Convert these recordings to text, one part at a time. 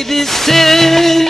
gibisin.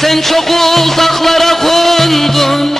Sen çok uzaklara kondun.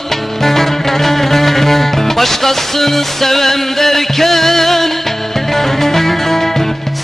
Başkasını sevem derken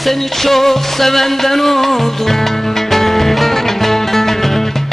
Seni çok sevenden oldum.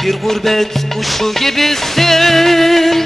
Bir gurbet kuşu gibisin.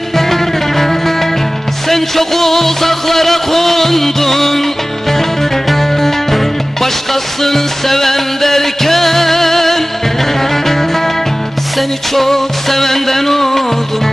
Sen çok uzaklara kondun. Başkasını sevem derken Seni çok sevenden oldum.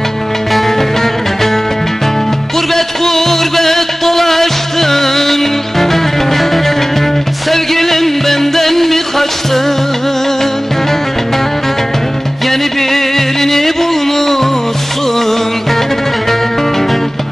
Gurbet gurbet dolaştın Sevgilim benden mi kaçtın? Yeni birini bulmuşsun.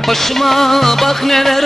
Başıma bak neler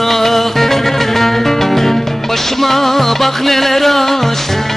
ah Başıma bak neler açtın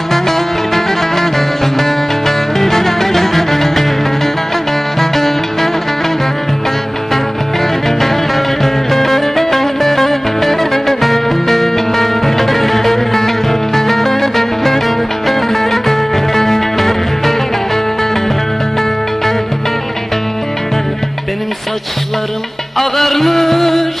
ağarmış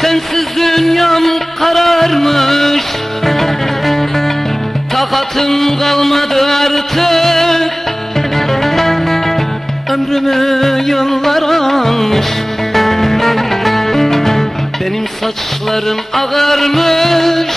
Sensiz dünyam kararmış. Takatım kalmadı artık. Ömrümü yıllar almış. Benim saçlarım ağarmış.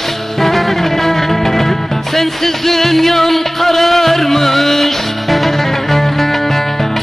Sensiz dünyam kararmış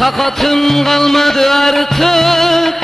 Takatım kalmadı artık.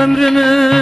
Ömrümü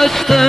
kaçtı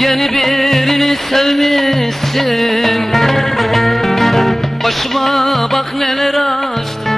Yeni birini sevmişsin. Başıma bak neler açtı